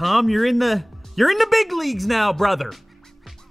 Tom, you're in the you're in the big leagues now, brother.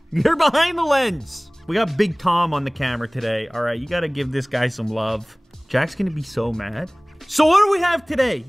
You're behind the lens. We got Big Tom on the camera today. All right, you got to give this guy some love. Jack's going to be so mad. So what do we have today?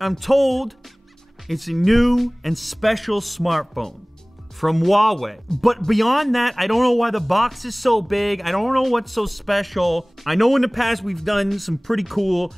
I'm told it's a new and special smartphone from Huawei. But beyond that, I don't know why the box is so big. I don't know what's so special. I know in the past we've done some pretty cool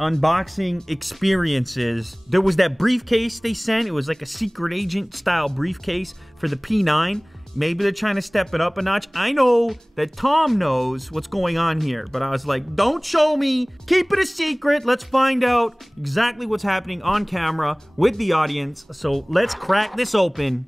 unboxing experiences. There was that briefcase they sent. It was like a secret agent style briefcase for the P9. Maybe they're trying to step it up a notch. I know that Tom knows what's going on here, but I was like, don't show me. Keep it a secret. Let's find out exactly what's happening on camera with the audience. So let's crack this open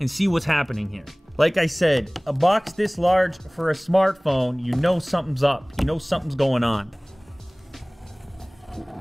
and see what's happening here. Like I said, a box this large for a smartphone, you know something's up. You know something's going on.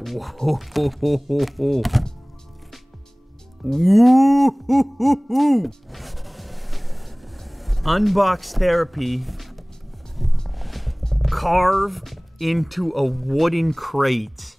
Whoa. Unbox therapy. Carve into a wooden crate.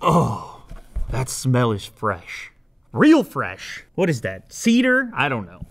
Oh, that smell is fresh. Real fresh. What is that? Cedar? I don't know.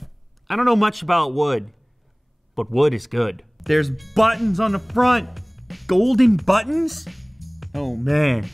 I don't know much about wood, but wood is good. There's buttons on the front. Golden buttons? Oh man.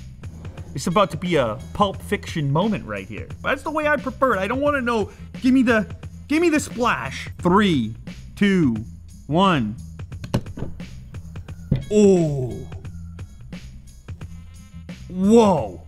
It's about to be a pulp fiction moment right here. That's the way I prefer it. I don't want to know. Give me the give me the splash. Three, two, one. Oh. Whoa.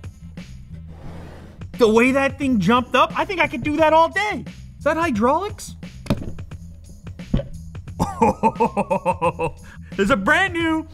The way that thing jumped up, I think I could do that all day. Is that hydraulics? there's a brand new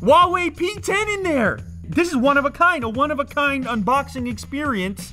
Huawei P10 in there. This is one of a kind, a one of a kind unboxing experience.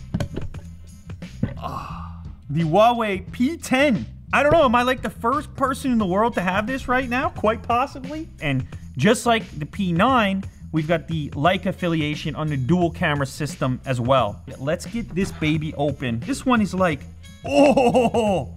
Ah, the Huawei P10. I don't know, am I like the first person in the world to have this right now? Quite possibly. And just like the P9, We've got the Leica affiliation on the dual camera system as well. Let's get this baby open. This one is like, oh,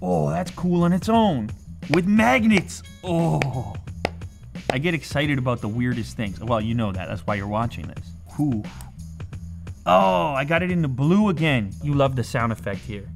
oh, that's cool on its own. With magnets, oh. I get excited about the weirdest things. Well, you know that, that's why you're watching this. Whew. Oh, I got it in the blue again. You love the sound effect here.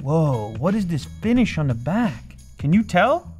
Whoa, what is this finish on the back? Can you tell?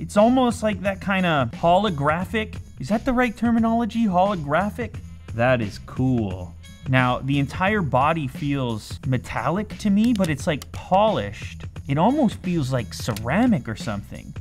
It's almost like that kind of holographic. Is that the right terminology? Holographic? That is cool. Now, the entire body feels metallic to me, but it's like polished. It almost feels like ceramic or something.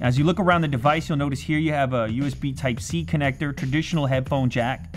As you look around the device, you'll notice here you have a USB Type-C connector, traditional headphone jack,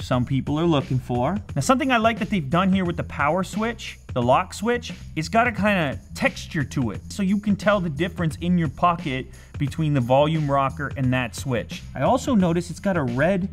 some people are looking for. Now something I like that they've done here with the power switch, the lock switch, it's got a kind of texture to it. So you can tell the difference in your pocket between the volume rocker and that switch. I also notice it's got a red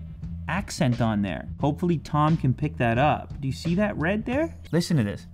accent on there. Hopefully Tom can pick that up. Do you see that red there? Listen to this.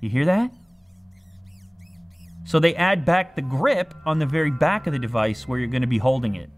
You hear that? So they add back the grip on the very back of the device where you're going to be holding it.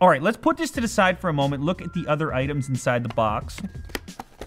All right, let's put this to the side for a moment. Look at the other items inside the box.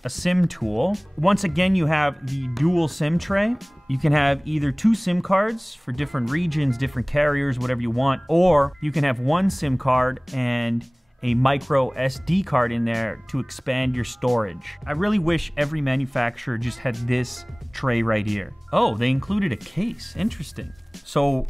A SIM tool. Once again, you have the dual SIM tray. You can have either two SIM cards for different regions, different carriers, whatever you want, or you can have one SIM card and a micro SD card in there to expand your storage. I really wish every manufacturer just had this tray right here. Oh, they included a case. Interesting. So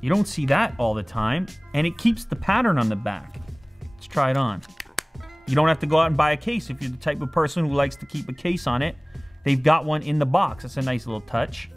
you don't see that all the time, and it keeps the pattern on the back. Let's try it on. You don't have to go out and buy a case if you're the type of person who likes to keep a case on it. They've got one in the box. That's a nice little touch.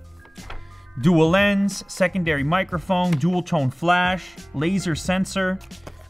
Dual lens, secondary microphone, dual tone flash, laser sensor.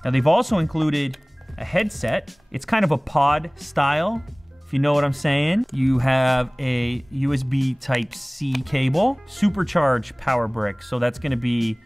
Now they've also included a headset. It's kind of a pod style, if you know what I'm saying. You have a USB Type-C cable, supercharged power brick. So that's gonna be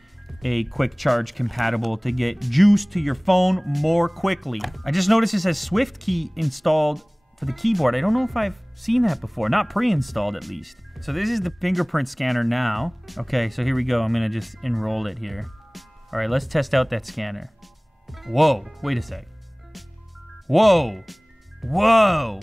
a quick charge compatible to get juice to your phone more quickly. I just noticed it says SwiftKey installed for the keyboard. I don't know if I've seen that before, not pre-installed at least. So this is the fingerprint scanner now. Okay, so here we go. I'm gonna just enroll it here. All right, let's test out that scanner. Whoa, wait a sec. Whoa, whoa.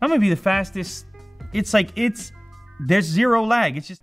I'm gonna be the fastest. It's like, it's, there's zero lag. It's just,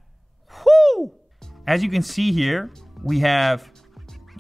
whoo. As you can see here, we have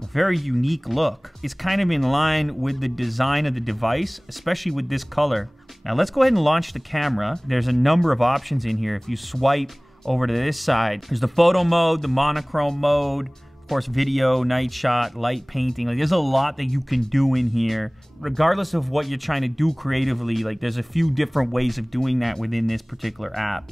A very unique look. It's kind of in line with the design of the device, especially with this color. Now let's go ahead and launch the camera. There's a number of options in here. If you swipe over to this side, there's the photo mode, the monochrome mode, course, video, night shot, light painting. Like, there's a lot that you can do in here. Regardless of what you're trying to do creatively, like, there's a few different ways of doing that within this particular app.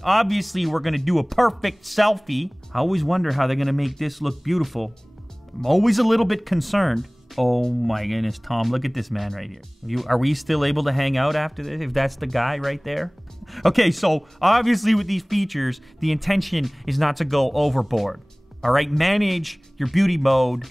Obviously, we're gonna do a perfect selfie. I always wonder how they're gonna make this look beautiful. I'm always a little bit concerned. Oh my goodness, Tom, look at this man right here. You, are we still able to hang out after this, if that's the guy right there? Okay, so obviously with these features, the intention is not to go overboard. All right, manage your beauty mode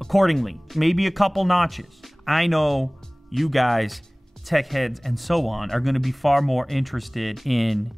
accordingly. Maybe a couple notches. I know you guys, tech heads and so on, are going to be far more interested in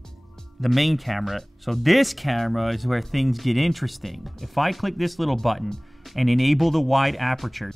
the main camera. So this camera is where things get interesting. If I click this little button and enable the wide aperture,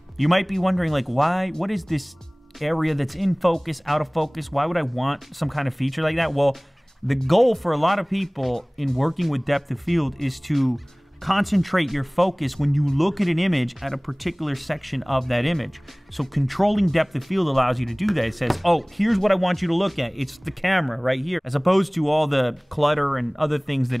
you might be wondering like, why, what is this area that's in focus, out of focus? Why would I want some kind of feature like that? Well, the goal for a lot of people in working with depth of field is to concentrate your focus when you look at an image at a particular section of that image. So controlling depth of field allows you to do that. It says, oh, here's what I want you to look at. It's the camera right here. As opposed to all the clutter and other things that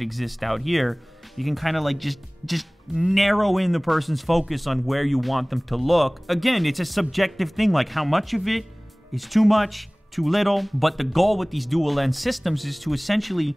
exist out here, you can kind of like just, just narrow in the person's focus on where you want them to look. Again, it's a subjective thing, like how much of it is too much, too little. But the goal with these dual lens systems is to essentially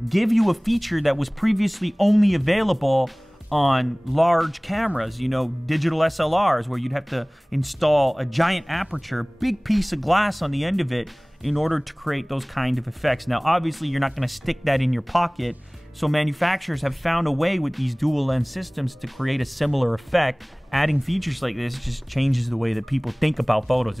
give you a feature that was previously only available on large cameras, you know, digital SLRs, where you'd have to install a giant aperture, big piece of glass on the end of it in order to create those kind of effects. Now, obviously, you're not going to stick that in your pocket so manufacturers have found a way with these dual lens systems to create a similar effect. Adding features like this just changes the way that people think about photos.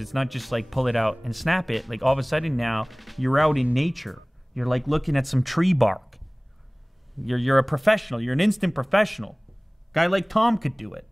It's not just like pull it out and snap it. Like all of a sudden now you're out in nature. You're like looking at some tree bark. You're, you're a professional. You're an instant professional. Guy like Tom could do it.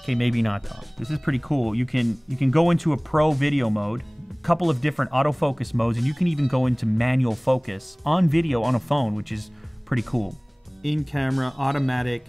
Okay, maybe not Tom. This is pretty cool. You can you can go into a pro video mode couple of different autofocus modes, and you can even go into manual focus on video on a phone, which is pretty cool. In camera, automatic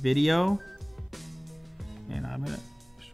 video. And I'm gonna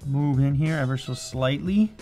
move in here ever so slightly.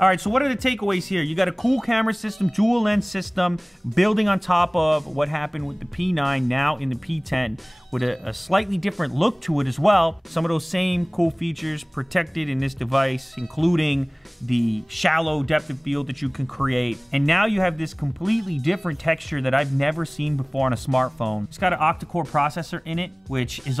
All right, so what are the takeaways here? You got a cool camera system, dual lens system, building on top of what happened with the P9, now in the P10, with a, a, slightly different look to it as well. Some of those same cool features protected in this device, including the shallow depth of field that you can create. And now you have this completely different texture that I've never seen before on a smartphone. It's got an octa-core processor in it, which is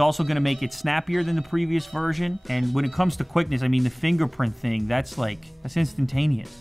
also gonna make it snappier than the previous version. And when it comes to quickness, I mean, the fingerprint thing, that's like, that's instantaneous.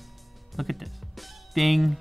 Look at this. Ding,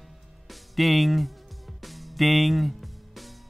ding, ding,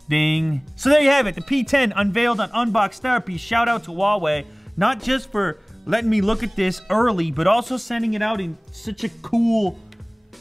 ding. So there you have it, the P10 unveiled on Unbox Therapy. Shout out to Huawei, not just for letting me look at this early, but also sending it out in such a cool...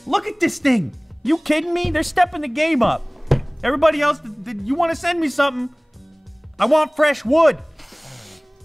Look at this thing! You kidding me? They're stepping the game up. Everybody else, did you want to send me something? I want fresh wood.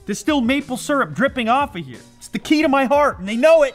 There's still maple syrup dripping off of here. It's the key to my heart, and they know it.